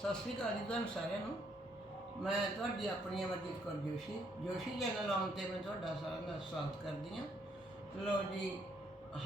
ਸਤਿ ਸ਼੍ਰੀ ਅਕਾਲ ਜੀ ਤੁਹਾਨੂੰ ਸਾਰਿਆਂ ਨੂੰ। ਮੈਂ ਤੁਹਾਡੀ ਆਪਣੀ ਅਮਰਜੀਤ ਕੌਰ ਜੋਸ਼ੀ। ਜੋਸ਼ੀ ਚੈਨਲ ਆਉਣ ਤੇ ਮੈਂ ਤੁਹਾਡਾ ਸਾਰਿਆਂ ਦਾ ਸਵਾਗਤ ਕਰਦੀ ਹਾਂ। ਲੋ ਜੀ,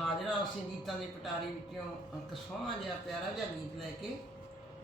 ਹਾਜ਼ਰਾ ਅਸੀਂ ਗੀਤਾਂ ਦੀ ਪਟਾਰੀ ਵਿੱਚੋਂ ਇੱਕ ਸੋਹਣਾ ਜਿਹਾ ਪਿਆਰਾ ਜਿਹਾ ਗੀਤ ਲੈ ਕੇ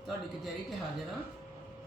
ਤੁਹਾਡੀ ਕਚਹਿਰੀ ਤੇ ਹਾਜ਼ਰ ਹਾਂ।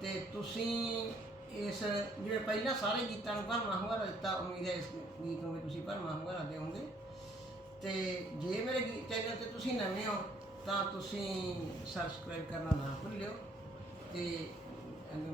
ਤੇ ਤੁਸੀਂ ਇਸ ਜਿਹੜੇ ਪਹਿਲਾਂ ਸਾਰੇ ਗੀਤਾਂ ਨੂੰ ਭਰਮਾ ਹੁੰਗਾਰਾ ਦਿੱਤਾ, ਉਮੀਦ ਹੈ ਇਸ ਗੀਤ ਨੂੰ ਵੀ ਤੁਸੀਂ ਭਰਮਾ ਹੁੰਗਾਰਾ ਦਿਓਗੇ। ਤੇ ਜੇ ਮੇਰੇ ਗੀ- ਚੈਨਲ ਤੇ ਤੁਸੀਂ ਨਵੇਂ ਹੋ, ਤਾਂ ਤੁਸੀਂ ਸਬਸਕ੍ਰਾਈਬ ਕਰਨਾ ਨਾ ਭੁੱਲਿਓ। ਤੇ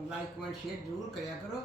ਲਾਈਕ ਕਮੈਂਟ ਸ਼ੇਅਰ ਜ਼ਰੂਰ ਕਰਿਆ ਕਰੋ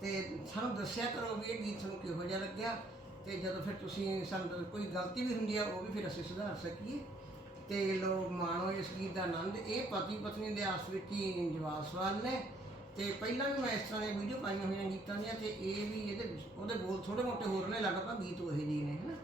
ਤੇ ਸਾਨੂੰ ਦੱਸਿਆ ਕਰੋ ਵੀ ਇਹ ਗੀਤ ਤੁਹਾਨੂੰ ਕਿਹੋ ਜਿਹਾ ਲੱਗਿਆ ਤੇ ਜਦੋਂ ਫਿਰ ਤੁਸੀਂ ਸਾਨੂੰ ਕੋਈ ਗਲਤੀ ਵੀ ਹੁੰਦੀ ਆ, ਉਹ ਵੀ ਫਿਰ ਅਸੀਂ ਸੁਧਾਰ ਸਕੀਏ। ਤੇ ਲੋ ਮਾਣੋ ਇਸ ਗੀਤ ਦਾ ਆਨੰਦ, ਇਹ ਪਤੀ ਪਤਨੀ ਦੇ ਆਸ ਵਿੱਚ ਹੀ ਜਵਾਬ ਸਵਾਲ ਨੇ। ਤੇ ਪਹਿਲਾਂ ਵੀ ਮੈਂ ਇਸ ਤਰ੍ਹਾਂ ਦੀਆਂ ਵੀਡੀਓ ਪਾਈਆਂ ਹੋਈਆਂ ਗੀਤਾਂ ਦੀਆਂ ਤੇ ਇਹ ਵੀ ਇਹਦੇ, ਉਹਦੇ ਬੋਲ ਥੋੜੇ ਮੋਟੇ ਹੋਰ ਨੇ, ਲਗਭਗ ਗੀਤ ਉਹੇ ਜਿਹੇ ਨੇ, ਹਨਾ।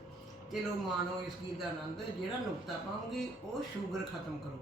ਤੇ ਲੋ ਮਾਣੋ ਇਸ ਗੀਤ ਦਾ ਆਨੰਦ, ਜਿਹੜਾ ਨੁਕਤਾ ਪਾਉਂਗੀ, ਉਹ ਸ਼ੂਗਰ ਖਤਮ ਕਰੋ।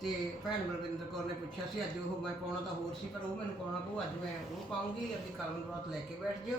ਤੇ ਭੈਣ ਬਲਵਿੰਦਰ ਕੌਰ ਨੇ ਪੁੱਛਿਆ ਸੀ, ਅੱਜ ਉਹ ਮੈਂ ਪਾਉਣਾ ਤਾਂ ਹੋਰ ਸੀ, ਪਰ ਉਹ ਮੈਨੂੰ ਪਾਉਣਾ ਪਊ, ਅੱਜ ਮੈਂ ਉਹ ਪਾਉਂਗੀ ਅੱਧੀ ਕਲਮ ਦਵਾਤ ਲੈ ਕੇ ਬੈਠ ਜਿਓ।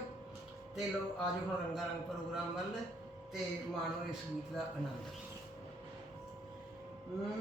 ਤੇ ਲੋ ਆਜੋ ਹੁਣ ਰੰਗਾ ਰੰਗ ਪ੍ਰੋਗਰਾਮ ਵੱਲ, ਤੇ ਮਾਣੋ ਇਸ ਗੀਤ ਦਾ ਆਨੰਦ।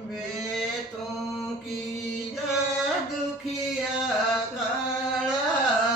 ਵੇ ਤੂੰ ਕੀ ਦਾ ਦੁਖੀਆ ਕਾਲਾ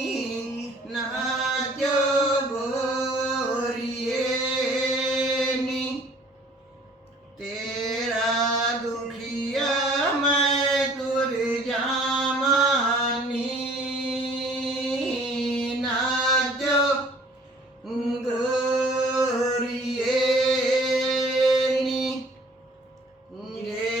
ਜੇ ਤੂੰ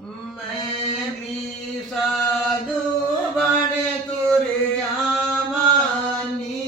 ਮੈਂ ਵੀ ਸਾਧੂ ਬਣ ਤੁਰਿਆ ਮਾਨੀ।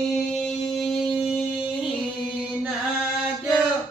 ਨਾ ਜੋ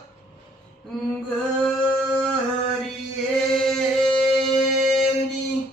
ਨੀ।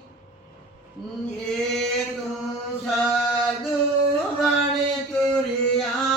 ਜੇ ਤੂੰ ਸਾਧੂ ਬਣ ਤੁਰਿਆ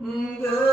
Good.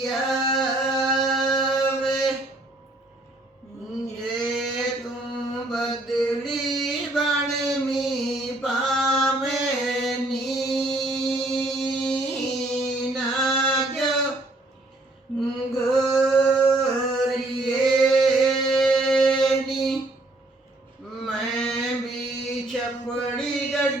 ਵੀ ਛਪੜੀ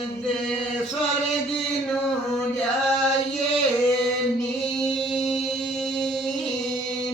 ਆਪਾਂ ਸਿੱਧੇ ਨੂੰ ਜਾਈਏ ਨੀ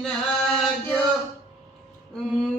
ਨਾ ਜੋ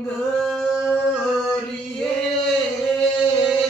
ਗੋਰੀਏ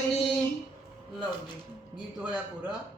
ਨੀ ਲਓ ਜੀ, ਗੀਤ ਹੋਇਆ ਪੂਰਾ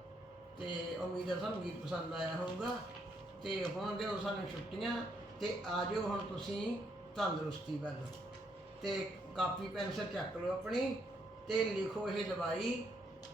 ਤੇ ਉਮੀਦ ਹੈ ਤੁਹਾਨੂੰ ਗੀਤ ਪਸੰਦ ਆਇਆ ਹੋਊਗਾ। ਤੇ ਹੁਣ ਦਿਓ ਸਾਨੂੰ ਛੁੱਟੀਆਂ ਤੇ ਆ ਜਾਓ ਹੁਣ ਤੁਸੀਂ ਤੰਦਰੁਸਤੀ ਵੱਲ। ਤੇ ਕਾਪੀ, ਪੈਨਸਲ ਚੱਕ ਲਓ ਆਪਣੀ ਤੇ ਲਿਖੋ ਇਹ ਦਵਾਈ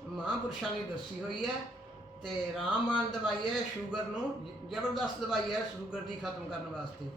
ਮਹਾਂਪੁਰਸ਼ਾਂ ਨੇ ਦੱਸੀ ਹੋਈ ਹੈ ਤੇ ਰਾਮਬਾਣ ਦਵਾਈ ਹੈ, ਸ਼ੂਗਰ ਨੂੰ ਜ਼ਬਰਦਸਤ ਦਵਾਈ ਹੈ, ਸ਼ੂਗਰ ਦੀ ਖਤਮ ਕਰਨ ਵਾਸਤੇ।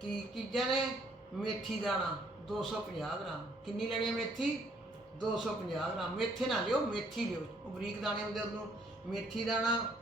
ਕੀ ਚੀਜ਼ਾਂ ਨੇ? ਮੇਥੀ ਦਾਣਾ 250 ਗ੍ਰਾਮ। ਕਿੰਨੀ ਲੈਣੀ ਹੈ ਮੇਥੀ? 250 ਗ੍ਰਾਮ। ਮੇਥੇ ਨਾ ਲਿਓ, ਮੇਥੀ ਲਿਓ। ਉਹ ਬਰੀਕ ਦਾਣੇ ਹੁੰਦੇ ਉਹਨੂੰ। ਮੇਥੀ ਦਾਣਾ,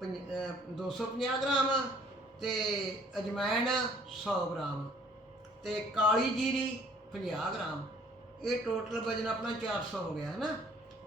ਪੰਜ- ਅਹ 250 ਗ੍ਰਾਮ ਤੇ ਅਜਵਾਇਣ 100 ਗ੍ਰਾਮ ਤੇ ਕਾਲੀ ਜੀਰੀ 50 ਗ੍ਰਾਮ। ਇਹ ਟੋਟਲ ਵਜਨ ਆਪਣਾ 400 ਹੋ ਗਿਆ, ਹੈ ਨਾ?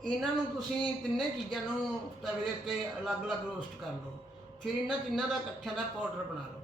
ਇਹਨਾਂ ਨੂੰ ਤੁਸੀਂ ਤਿੰਨੇ ਚੀਜ਼ਾਂ ਨੂੰ ਤਵੇ ਦੇ ਉੱਤੇ ਅਲੱਗ-ਅਲੱਗ ਰੋਸਟ ਕਰ ਲਓ। ਫਿਰ ਇਹਨਾਂ ਤਿੰਨਾਂ ਦਾ ਇਕੱਠਿਆਂ ਦਾ ਪਾਊਡਰ ਬਣਾ ਲਓ।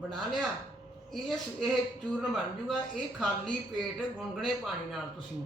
ਬਣਾ ਲਿਆ ਇਸ ਇਹ ਚੂਰਨ ਬਣ ਜੂਗਾ। ਇਹ ਖਾਲੀ ਪੇਟ ਗੁੰਗਣੇ ਪਾਣੀ ਨਾਲ ਤੁਸੀਂ।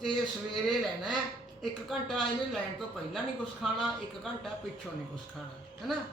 ਤੇ ਸਵੇਰੇ ਲੈਣਾ ਹੈ, ਇੱਕ ਘੰਟਾ ਇਹਨੇ ਲੈਣ ਤੋਂ ਪਹਿਲਾਂ ਨਹੀਂ ਕੁਝ ਖਾਣਾ, ਇੱਕ ਘੰਟਾ ਪਿੱਛੋਂ ਨਹੀਂ ਕੁਝ ਖਾਣਾ, ਹੈਨਾ?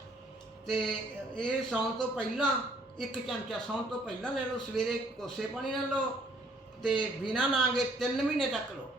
ਤੇ ਇਹ ਸੌਣ ਤੋਂ ਪਹਿਲਾਂ, ਇੱਕ ਚਮਚਾ ਸੌਣ ਤੋਂ ਪਹਿਲਾਂ ਲੈ ਲਓ, ਸਵੇਰੇ ਕੋਸੇ ਪਾਣੀ ਨਾਲ ਲਓ, ਤੇ ਬਿਨਾ ਨਾਗੇ 3 ਮਹੀਨੇ ਤੱਕ ਲਓ।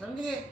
ਸਮਝ? ਗਏ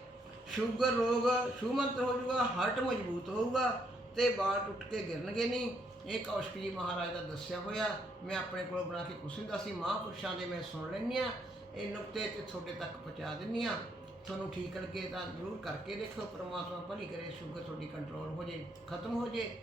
ਸ਼ੂਗਰ ਰੋਗ ਸ਼ੂਮੰਤਰ ਹੋ ਜਾਊਗਾ ਹਾਰਟ ਮਜ਼ਬੂਤ ਹੋਊਗਾ ਤੇ ਬਾਲ ਟੁੱਟ ਕੇ ਗਿਰਨਗੇ ਨਹੀਂ। ਇਹ ਕੌਸ਼ਕ ਜੀ ਮਹਾਰਾਜ ਦਾ ਦੱਸਿਆ ਹੋਇਆ। ਮੈਂ ਆਪਣੇ ਕੋਲ ਬਣਾ ਕੇ ਕੁਛ ਨਹੀਂ ਦੱਸੀ, ਮਹਾਂਪੁਰਸ਼ਾਂ ਦੇ ਮੈਂ ਸੁਣ ਲੈਂਦੀ ਹਾਂ। ਇਹ ਨੁਕਤੇ ਤੇ ਤੁਹਾਡੇ ਤੱਕ ਪਹੁੰਚਾ ਦਿੰਦੀ ਹਾਂ। ਤੁਹਾਨੂੰ ਠੀਕ ਲੱਗੇ ਤਾਂ ਜ਼ਰੂਰ ਕਰਕੇ ਦੇਖੋ ਪਰਮਾਤਮਾ ਭਲੀ ਕਰੇ, ਸ਼ੂਗਰ ਤੁਹਾਡੀ ਕੰਟਰੋਲ ਹੋ ਜੇ, ਖਤਮ ਹੋ ਜੇ।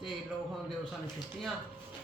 ਤੇ ਲੋ ਹੁਣ ਦਿਓ ਸਾਨੂੰ ਛੁੱਟੀਆਂ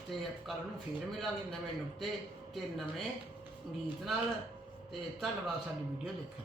ਤੇ ਕੱਲ ਨੂੰ ਫੇਰ ਮਿਲਾਂਗੇ ਨਵੇਂ ਨੁਕਤੇ ਤੇ ਨਵੇਂ ਗੀਤ ਨਾਲ। ਤੇ ਧੰਨਵਾਦ, ਸਾਡੀ ਵੀਡੀਓ ਦੇਖਣ